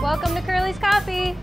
Welcome to Curly's Coffee.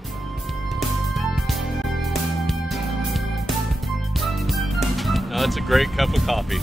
Oh, it's a great cup of coffee.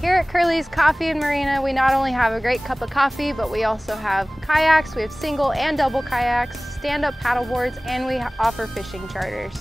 Here at Curly's Coffee and Marina, we not only have a great cup of coffee, but we also have kayaks, we have single and double kayaks, stand-up paddle boards, and we offer fishing charters.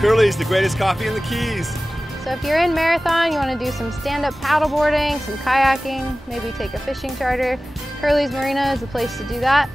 Curly's the greatest coffee in the Keys. So if you're in Marathon, you want to do some stand-up paddleboarding, some kayaking, maybe take a fishing charter, Curly's Marina is the place to do that.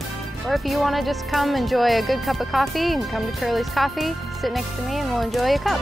Or if you want to just come enjoy a good cup of coffee, can come to Curly's Coffee, sit next to me and we'll enjoy a cup.